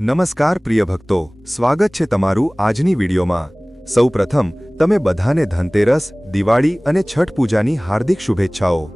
નમસ્કાર પ્રિય ભક્તો, સ્વાગત છે તમારું આજની વિડીયોમાં. સૌપ્રથમ, તમે બધાને ધનતેરસ, દિવાળી અને છઠ પૂજાની હાર્દિક શુભેચ્છાઓ.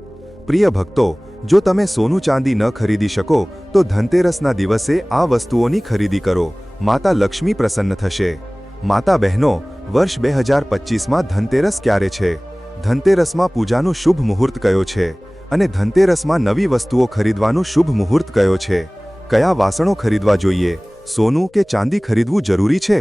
પ્રિય ભક્તો, જો તમે સોનું ચાંદી ન ખરીદી શકો, તો ધનતેરસના દિવસે આ વસ્તુઓની ખરીદી કરો. માતા લક્ષ્મી પ્રસન્ન થશે. માતા બહેનો, વર્ષ બે હજાર પચીસમાં ધનતેરસ ક્યારે છે? ધનતેરસમાં પૂજાનું શુભ મુહૂર્ત કયો છે? અને ધનતેરસમાં નવી વસ્તુઓ ખરીદવાનું શુભ મુહૂર્ત કયો છે? કયા વાસણો ખરીદવા જોઈએ? સોનું કે ચાંદી ખરીદવું જરૂરી છે?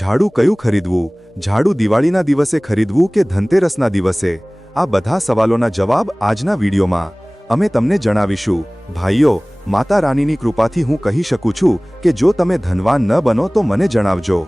ઝાડુ કયું ખરીદવું? ઝાડુ દિવાળીના દિવસે ખરીદવું કે ધનતેરસના દિવસે? આ બધા સવાલોના જવાબ આજના વિડીયોમાં. અમે તમને જણાવીશું. ભાઈઓ, માતા રાનીની કૃપાથી હું કહી શકું છું કે જો તમે ધનવાન ન બનો તો મને જણાવજો.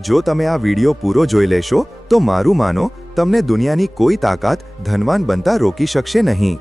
જો તમે આ વીડિયો પૂરો જોઈ લેશો, તો મારું માનો, તમને દુનિયાની કોઈ તાકાત ધનવાન બનતા રોકી શકશે નહીં.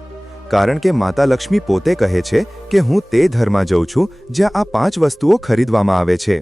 કારણ કે માતા લક્ષ્મી પોતે કહે છે કે હું તે ઘરમાં જઉં છું જ્યાં આ પાંચ વસ્તુઓ ખરીદવામાં આવે છે.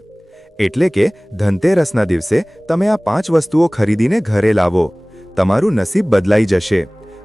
એટલે કે ધનતેરસના દિવસે તમે આ પાંચ વસ્તુઓ ખરીદીને ઘરે લાવો. તમારું નસીબ બદલાઈ જશે.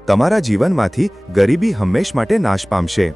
તમારા જીવનમાંથી ગરીબી હંમેશ માટે નાશ પામશે.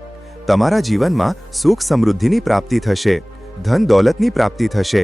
તમારા જીવનમાં સુખ સમૃદ્ધિની પ્રાપ્તિ થશે. ધન દોલતની પ્રાપ્તિ થશે.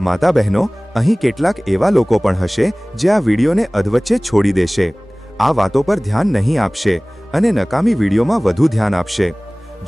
માતા બહેનો, અહીં કેટલાક એવા લોકો પણ હશે જે આ વિડીયોને અધવચ્ચે છોડી દેશે. આ વાતો પર ધ્યાન નહીં આપશે. અને નકામી વિડીયોમાં વધુ ધ્યાન આપશે.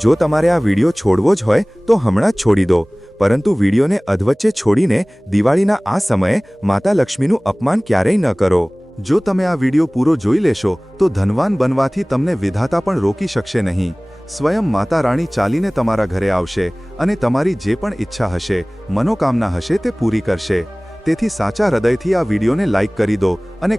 જો તમારે આ વીડિયો છોડવો જ હોય, તો હમણાં જ છોડી દો. પરંતુ વિડીયોને અધવચ્ચે છોડીને દિવાળીના આ સમયે માતા લક્ષ્મીનું અપમાન ક્યારેય ન કરો. જો તમે આ વીડિયો પૂરો જોઈ લેશો, તો ધનવાન બનવાથી તમને વિધાતા પણ રોકી શકશે નહીં. સ્વયં માતા રાણી ચાલીને તમારા ઘરે આવશે અને તમારી જે પણ ઈચ્છા હશે, મનોકામના હશે તે પૂરી કરશે. તેથી સાચા હૃદયથી આ વિડીયોને લાઇક કરી દો અને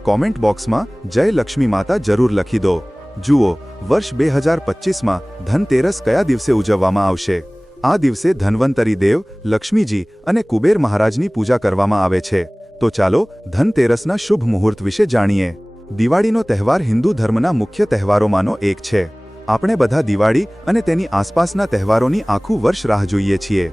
કોમેન્ટ બોક્સમાં જય લક્ષ્મી માતા જરૂર લખી દો. જુઓ, વર્ષ બે હજાર પચીસમાં ધનતેરસ કયા દિવસે ઉજવવામાં આવશે? આ દિવસે ધન્વંતરી દેવ, લક્ષ્મીજી અને કુબેર મહારાજની પૂજા કરવામાં આવે છે. તો ચાલો, ધનતેરસના શુભ મુહૂર્ત વિશે જાણીએ. દિવાળીનો તહેવાર હિન્દુ ધર્મના મુખ્ય તહેવારોમાંનો એક છે. આપણે બધા દિવાળી અને તેની આસપાસના તહેવારોની આખું વર્ષ રાહ જોઈએ છીએ.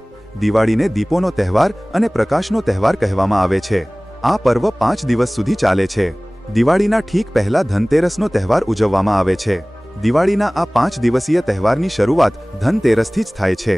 દિવાળીને દીપોનો તહેવાર અને પ્રકાશનો તહેવાર કહેવામાં આવે છે. આ પર્વ પાંચ દિવસ સુધી ચાલે છે. દિવાળીના ઠીક પહેલા ધનતેરસનો તહેવાર ઉજવવામાં આવે છે. દિવાળીના આ પાંચ દિવસીય તહેવારની શરૂઆત ધનતેરસથી જ થાય છે.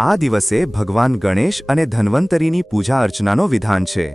આ દિવસે ભગવાન ગણેશ અને ધન્વંતરીની પૂજા અર્ચનાનો વિધાન છે.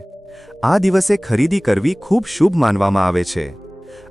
આ દિવસે ખરીદી કરવી ખૂબ શુભ માનવામાં આવે છે.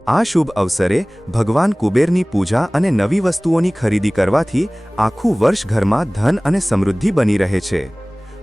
આ શુભ અવસરે ભગવાન કુબેરની પૂજા અને નવી વસ્તુઓની ખરીદી કરવાથી આખું વર્ષ ઘરમાં ધન અને સમૃદ્ધિ બની રહે છે.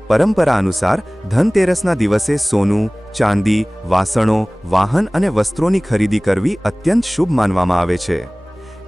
પરંપરા અનુસાર ધનતેરસના દિવસે સોનું, ચાંદી, વાસણો, વાહન અને વસ્ત્રોની ખરીદી કરવી અત્યંત શુભ માનવામાં આવે છે.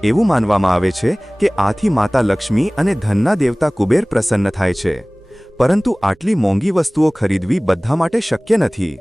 એવું માનવામાં આવે છે કે આથી માતા લક્ષ્મી અને ધનના દેવતા કુબેર પ્રસન્ન થાય છે. પરંતુ આટલી મોંઘી વસ્તુઓ ખરીદવી બધા માટે શક્ય નથી.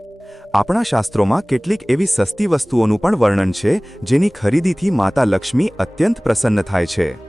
આપણા શાસ્ત્રોમાં કેટલીક એવી સસ્તી વસ્તુઓનું પણ વર્ણન છે જેની ખરીદીથી માતા લક્ષ્મી અત્યંત પ્રસન્ન થાય છે.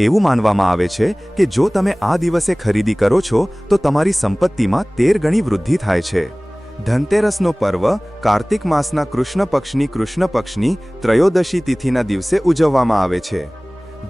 એવું માનવામાં આવે છે કે જો તમે આ દિવસે ખરીદી કરો છો, તો તમારી સંપત્તિમાં તેર ગણી વૃદ્ધિ થાય છે. ધનતેરસનો પર્વ કાર્તિક માસના કૃષ્ણ પક્ષની કૃષ્ણ પક્ષની ત્રયોદશી તિથિના દિવસે ઉજવવામાં આવે છે.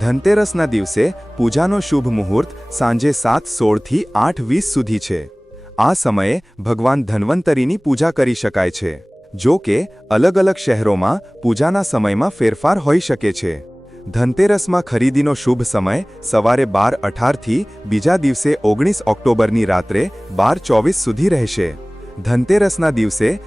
ધનતેરસના દિવસે પૂજાનો શુભ મુહૂર્ત સાંજે સાત સોળથી આઠ વીસ સુધી છે. આ સમયે ભગવાન ધન્વંતરીની પૂજા કરી શકાય છે. જો કે, અલગ અલગ શહેરોમાં પૂજાના સમયમાં ફેરફાર હોઈ શકે છે. ધનતેરસમાં ખરીદીનો શુભ સમય સવારે બાર અઢારથી બીજા દિવસે ઓગણીસ ઓક્ટોબરની રાત્રે બાર ચોવીસ સુધી રહેશે. ધનતેરસના દિવસે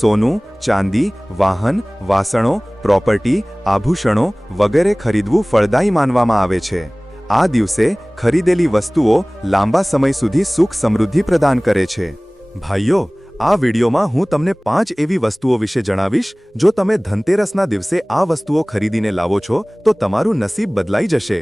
સોનું, ચાંદી, વાહન, વાસણો, પ્રોપર્ટી, આભૂષણો વગેરે ખરીદવું ફળદાયી માનવામાં આવે છે. આ દિવસે ખરીદેલી વસ્તુઓ લાંબા સમય સુધી સુખ સમૃદ્ધિ પ્રદાન કરે છે. ભાઈઓ આ વિડીયોમાં હું તમને પાંચ એવી વસ્તુઓ વિશે જણાવીશ, જો તમે ધનતેરસના દિવસે આ વસ્તુઓ ખરીદીને લાવો છો, તો તમારું નસીબ બદલાઈ જશે.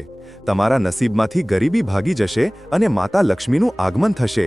તમારા નસીબમાંથી ગરીબી ભાગી જશે અને માતા લક્ષ્મીનું આગમન થશે.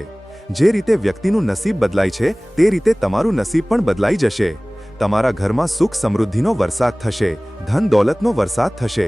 જે રીતે વ્યક્તિનું નસીબ બદલાય છે, તે રીતે તમારું નસીબ પણ બદલાઈ જશે. તમારા ઘરમાં સુખ સમૃદ્ધિનો વરસાદ થશે, ધન દોલતનો વરસાદ થશે.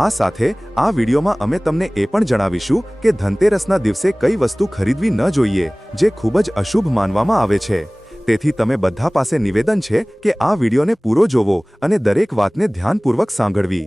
આ સાથે આ વિડીયોમાં અમે તમને એ પણ જણાવીશું કે ધનતેરસના દિવસે કઈ વસ્તુ ખરીદવી ન જોઈએ, જે ખૂબ જ અશુભ માનવામાં આવે છે. તેથી તમે બધા પાસે નિવેદન છે કે આ વિડીયોને પૂરો જોવો અને દરેક વાતને ધ્યાનપૂર્વક સાંભળવી.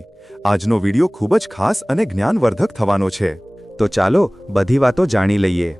આજનો વીડિયો ખૂબ જ ખાસ અને જ્ઞાનવર્ધક થવાનો છે. તો ચાલો બધી વાતો જાણી લઈએ.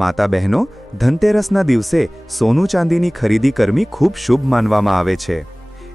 માતા બહેનો, ધનતેરસના દિવસે સોનું ચાંદીની ખરીદી કરવી ખૂબ શુભ માનવામાં આવે છે.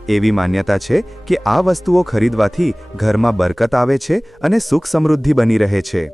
એવી માન્યતા છે કે આ વસ્તુઓ ખરીદવાથી ઘરમાં બરકત આવે છે અને સુખ સમૃદ્ધિ બની રહે છે.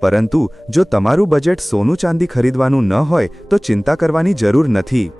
પરંતુ જો તમારું બજેટ સોનું ચાંદી ખરીદવાનું ન હોય, તો ચિંતા કરવાની જરૂર નથી.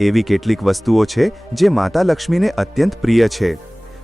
એવી કેટલીક વસ્તુઓ છે જે માતા લક્ષ્મીને અત્યંત પ્રિય છે.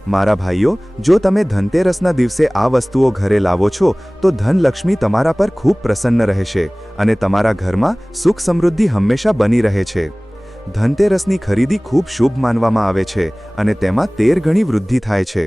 મારા ભાઈઓ, જો તમે ધનતેરસના દિવસે આ વસ્તુઓ ઘરે લાવો છો, તો ધનલક્ષ્મી તમારા પર ખૂબ પ્રસન્ન રહેશે અને તમારા ઘરમાં સુખ સમૃદ્ધિ હંમેશા બની રહે છે. ધનતેરસની ખરીદી ખૂબ શુભ માનવામાં આવે છે અને તેમાં તેર ગણી વૃદ્ધિ થાય છે.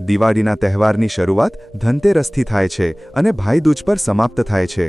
દિવાળીના તહેવારની શરૂઆત ધનતેરસથી થાય છે અને ભાઈદૂજ પર સમાપ્ત થાય છે.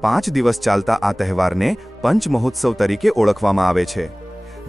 પાંચ દિવસ ચાલતા આ તહેવારને પંચ મહોત્સવ તરીકે ઓળખવામાં આવે છે.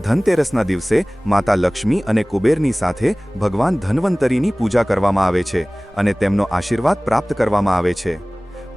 ધનતેરસના દિવસે માતા લક્ષ્મી અને કુબેરની સાથે ભગવાન ધન્વંતરીની પૂજા કરવામાં આવે છે અને તેમનો આશીર્વાદ પ્રાપ્ત કરવામાં આવે છે.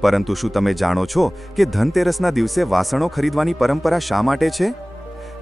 પરંતુ શું તમે જાણો છો કે ધનતેરસના દિવસે વાસણો ખરીદવાની પરંપરા શા માટે છે?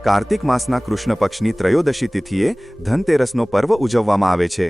કાર્તિક માસના કૃષ્ણ પક્ષની ત્રયોદશી તિથિએ ધનતેરસનો પર્વ ઉજવવામાં આવે છે.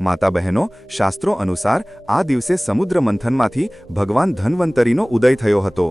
માતા બહેનો, શાસ્ત્રો અનુસાર આ દિવસે સમુદ્ર મંથનમાંથી ભગવાન ધન્વંતરીનો ઉદય થયો હતો.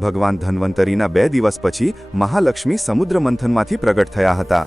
ભગવાન ધન્વંતરીના બે દિવસ પછી મહાલક્ષ્મી સમુદ્ર મંથનમાંથી પ્રગટ થયા હતા.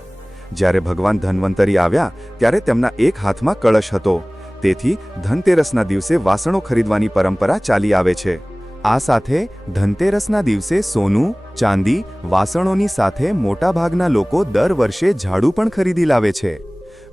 જ્યારે ભગવાન ધન્વંતરી આવ્યા, ત્યારે તેમના એક હાથમાં કળશ હતો. તેથી ધનતેરસના દિવસે વાસણો ખરીદવાની પરંપરા ચાલી આવે છે. આ સાથે ધનતેરસના દિવસે સોનું, ચાંદી, વાસણોની સાથે મોટાભાગના લોકો દર વર્ષે ઝાડુ પણ ખરીદી લાવે છે.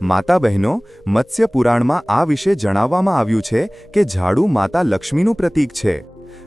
માતા બહેનો, મત્સ્ય પુરાણમાં આ વિશે જણાવવામાં આવ્યું છે કે ઝાડુ માતા લક્ષ્મીનું પ્રતીક છે.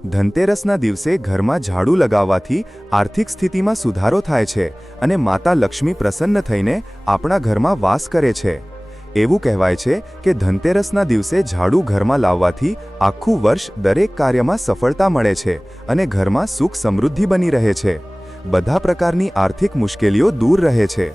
ધનતેરસના દિવસે ઘરમાં ઝાડુ લગાવવાથી આર્થિક સ્થિતિમાં સુધારો થાય છે અને માતા લક્ષ્મી પ્રસન્ન થઈને આપણા ઘરમાં વાસ કરે છે. એવું કહેવાય છે કે ધનતેરસના દિવસે ઝાડુ ઘરમાં લાવવાથી આખું વર્ષ દરેક કાર્યમાં સફળતા મળે છે અને ઘરમાં સુખ સમૃદ્ધિ બની રહે છે. બધા પ્રકારની આર્થિક મુશ્કેલીઓ દૂર રહે છે.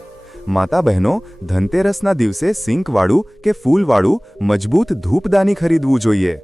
માતા બહેનો, ધનતેરસના દિવસે સિંકવાળું કે ફૂલવાળું, મજબૂત ધૂપદાની ખરીદવું જોઈએ.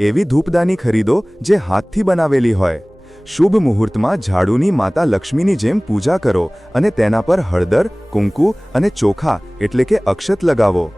એવી ધૂપદાની ખરીદો જે હાથથી બનાવેલી હોય. શુભ મુહૂર્તમાં ઝાડુની માતા લક્ષ્મીની જેમ પૂજા કરો અને તેના પર હળદર, કુંકુ અને ચોખા એટલે કે અક્ષત લગાવો.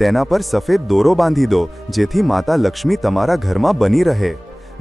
તેના પર સફેદ દોરો બાંધી દો, જેથી માતા લક્ષ્મી તમારા ઘરમાં બની રહે.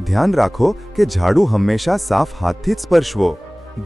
ધ્યાન રાખો કે ઝાડુ હંમેશા સાફ હાથથી જ સ્પર્શવો.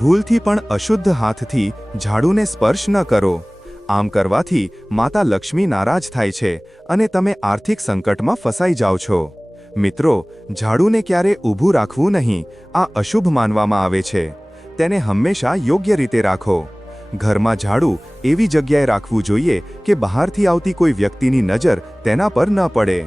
ભૂલથી પણ અશુદ્ધ હાથથી ઝાડુને સ્પર્શ ન કરો. આમ કરવાથી માતા લક્ષ્મી નારાજ થાય છે અને તમે આર્થિક સંકટમાં ફસાઈ જાઓ છો. મિત્રો, ઝાડુને ક્યારે ઊભું રાખવું નહીં, આ અશુભ માનવામાં આવે છે. તેને હંમેશા યોગ્ય રીતે રાખો. ઘરમાં ઝાડુ એવી જગ્યાએ રાખવું જોઈએ કે બહારથી આવતી કોઈ વ્યક્તિની નજર તેના પર ન પડે.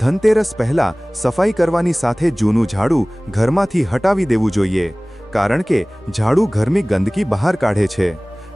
ધનતેરસ પહેલાં સફાઈ કરવાની સાથે જૂનું ઝાડુ ઘરમાંથી હટાવી દેવું જોઈએ, કારણ કે ઝાડુ ઘરની ગંદકી બહાર કાઢે છે.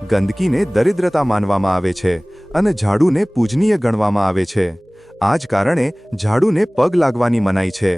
ગંદકીને દરિદ્રતા માનવામાં આવે છે અને ઝાડુને પૂજનીય ગણવામાં આવે છે. આ જ કારણે ઝાડુને પગ લાગવાની મનાઈ છે.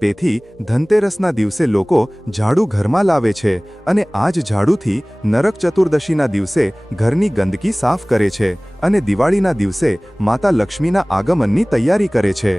તેથી ધનતેરસના દિવસે લોકો ઝાડુ ઘરમાં લાવે છે અને આ જ ઝાડુથી નરક ચતુર્દશીના દિવસે ઘરની ગંદકી સાફ કરે છે અને દિવાળીના દિવસે માતા લક્ષ્મીના આગમનની તૈયારી કરે છે.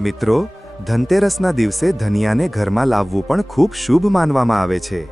મિત્રો, ધનતેરસના દિવસે ધનિયાને ઘરમાં લાવવું પણ ખૂબ શુભ માનવામાં આવે છે.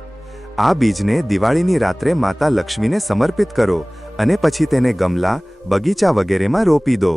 આ બીજને દિવાળીની રાત્રે માતા લક્ષ્મીને સમર્પિત કરો અને પછી તેને ગમલા, બગીચા વગેરેમાં રોપી દો.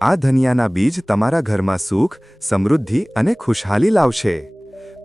આ ધનિયાના બીજ તમારા ઘરમાં સુખ, સમૃદ્ધિ અને ખુશહાલી લાવશે.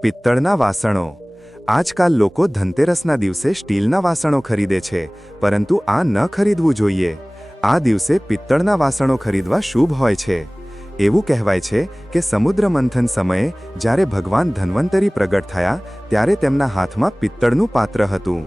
પિત્તળના વાસણો. આજકાલ લોકો ધનતેરસના દિવસે સ્ટીલના વાસણો ખરીદે છે, પરંતુ આ ન ખરીદવું જોઈએ. આ દિવસે પિત્તળના વાસણો ખરીદવા શુભ હોય છે. એવું કહેવાય છે કે સમુદ્ર મંથન સમયે જ્યારે ભગવાન ધન્વંતરી પ્રગટ થયા, ત્યારે તેમના હાથમાં પિત્તળનું પાત્ર હતું.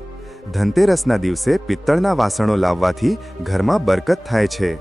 ધનતેરસના દિવસે પિત્તળના વાસણો લાવવાથી ઘરમાં બરકત થાય છે.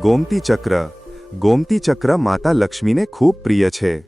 ગોમતી ચક્ર. ગોમતી ચક્ર માતા લક્ષ્મીને ખૂબ પ્રિય છે.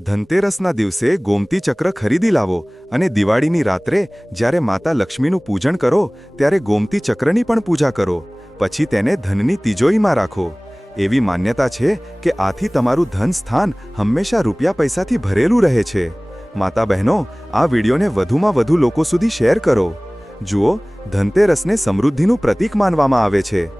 ધનતેરસના દિવસે ગોમતી ચક્ર ખરીદી લાવો અને દિવાળીની રાત્રે જ્યારે માતા લક્ષ્મીનું પૂજન કરો, ત્યારે ગોમતી ચક્રની પણ પૂજા કરો. પછી તેને ધનની તિજોરીમાં રાખો. એવી માન્યતા છે કે આથી તમારું ધન સ્થાન હંમેશા રૂપિયા પૈસાથી ભરેલું રહે છે. માતા બહેનો, આ વિડીયોને વધુમાં વધુ લોકો સુધી શેર કરો. જુઓ, ધનતેરસને સમૃદ્ધિનું પ્રતીક માનવામાં આવે છે.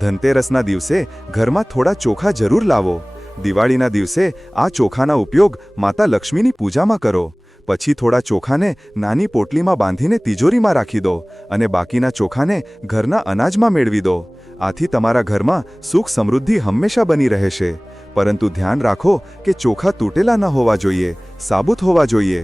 ધનતેરસના દિવસે ઘરમાં થોડા ચોખા જરૂર લાવો. દિવાળીના દિવસે આ ચોખાના ઉપયોગ માતા લક્ષ્મીની પૂજામાં કરો. પછી થોડા ચોખાને નાની પોટલીમાં બાંધીને તિજોરીમાં રાખી દો અને બાકીના ચોખાને ઘરના અનાજમાં મેળવી દો. આથી તમારા ઘરમાં સુખ સમૃદ્ધિ હંમેશા બની રહેશે. પરંતુ ધ્યાન રાખો કે ચોખા તૂટેલા ન હોવા જોઈએ, સાબુત હોવા જોઈએ.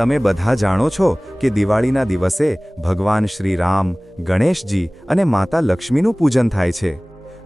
તમે બધા જાણો છો કે દિવાળીના દિવસે ભગવાન શ્રી રામ ગણેશજી અને માતા લક્ષ્મીનું પૂજન થાય છે.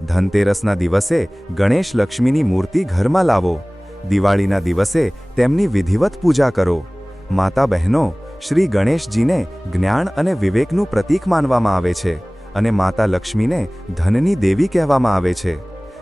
ધનતેરસના દિવસે ગણેશ લક્ષ્મીની મૂર્તિ ઘરમાં લાવો. દિવાળીના દિવસે તેમની વિધિવત પૂજા કરો. માતા બહેનો, શ્રી ગણેશજીને જ્ઞાન અને વિવેકનું પ્રતીક માનવામાં આવે છે અને માતા લક્ષ્મીને ધનની દેવી કહેવામાં આવે છે.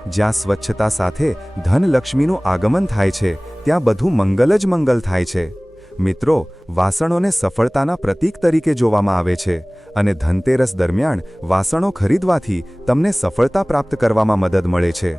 જ્યાં સ્વચ્છતા સાથે ધનલક્ષ્મીનું આગમન થાય છે, ત્યાં બધું મંગલ જ મંગલ થાય છે. મિત્રો, વાસણોને સફળતાના પ્રતીક તરીકે જોવામાં આવે છે અને ધનતેરસ દરમિયાન વાસણો ખરીદવાથી તમને સફળતા પ્રાપ્ત કરવામાં મદદ મળે છે.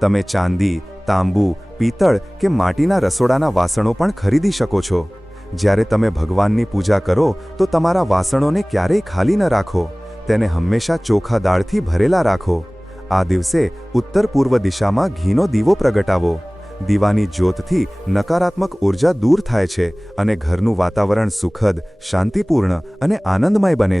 તમે ચાંદી, તાંબુ, પિત્તળ કે માટીના રસોડાના વાસણો પણ ખરીદી શકો છો. જ્યારે તમે ભગવાનની પૂજા કરો, તો તમારા વાસણોને ક્યારેય ખાલી ન રાખો. તેને હંમેશા ચોખા દાળથી ભરેલા રાખો. આ દિવસે ઉત્તર પૂર્વ દિશામાં ઘીનો દીવો પ્રગટાવો. દીવાની જ્યોતથી નકારાત્મક ઊર્જા દૂર થાય છે અને ઘરનું વાતાવરણ સુખદ, શાંતિપૂર્ણ અને આનંદમય બને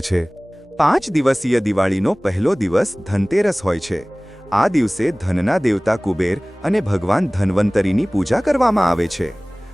છે. પાંચ દિવસીય દિવાળીનો પહેલો દિવસ ધનતેરસ હોય છે. આ દિવસે ધનના દેવતા કુબેર અને ભગવાન ધન્વંતરીની પૂજા કરવામાં આવે છે.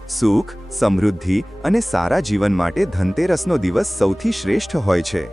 સુખ, સમૃદ્ધિ અને સારા જીવન માટે ધનતેરસનો દિવસ સૌથી શ્રેષ્ઠ હોય છે.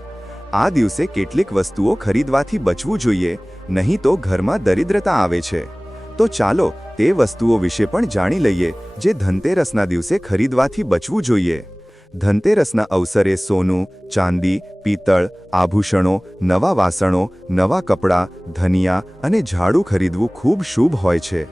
આ દિવસે કેટલીક વસ્તુઓ ખરીદવાથી બચવું જોઈએ, નહીં તો ઘરમાં દરિદ્રતા આવે છે. તો ચાલો તે વસ્તુઓ વિશે પણ જાણી લઈએ, જે ધનતેરસના દિવસે ખરીદવાથી બચવું જોઈએ. ધનતેરસના અવસરે સોનું, ચાંદી, પિત્તળ, આભૂષણો, નવા વાસણો, નવા કપડાં, ધનિયા અને ઝાડુ ખરીદવું ખૂબ શુભ હોય છે.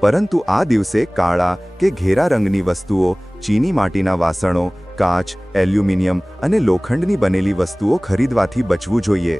પરંતુ આ દિવસે કાળા કે ઘેરા રંગની વસ્તુઓ, ચીની માટીના વાસણો, કાચ, એલ્યુમિનિયમ અને લોખંડની બનેલી વસ્તુઓ ખરીદવાથી બચવું જોઈએ.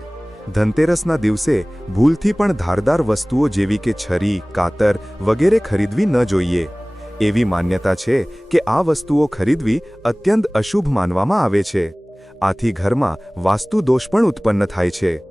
ધનતેરસના દિવસે ભૂલથી પણ ધારદાર વસ્તુઓ જેવી કે છરી, કાતર વગેરે ખરીદવી ન જોઈએ. એવી માન્યતા છે કે આ વસ્તુઓ ખરીદવી અત્યંત અશુભ માનવામાં આવે છે. આથી ઘરમાં વાસ્તુ દોષ પણ ઉત્પન્ન થાય છે.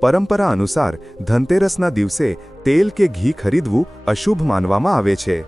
પરંપરા અનુસાર ધનતેરસના દિવસે તેલ કે ઘી ખરીદવું અશુભ માનવામાં આવે છે.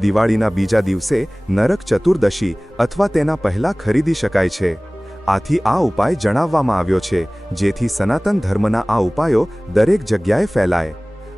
દિવાળીના બીજા દિવસે નરક ચતુર્દશી અથવા તેના પહેલા ખરીદી શકાય છે. આથી આ ઉપાય જણાવવામાં આવ્યો છે, જેથી સનાતન ધર્મના આ ઉપાયો દરેક જગ્યાએ ફેલાય.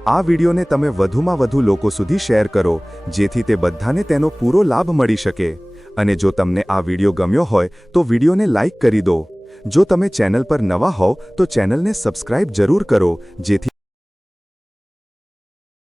આ વિડીયોને તમે વધુમાં વધુ લોકો સુધી શેર કરો, જેથી તે બધાને તેનો પૂરો લાભ મળી શકે. અને જો તમને આ વીડિયો ગમ્યો હોય, તો વિડીયોને લાઇક કરી દો. જો તમે ચેનલ પર નવા હોવ, તો ચેનલને સબસ્ક્રાઇબ જરૂર કરો, જેથી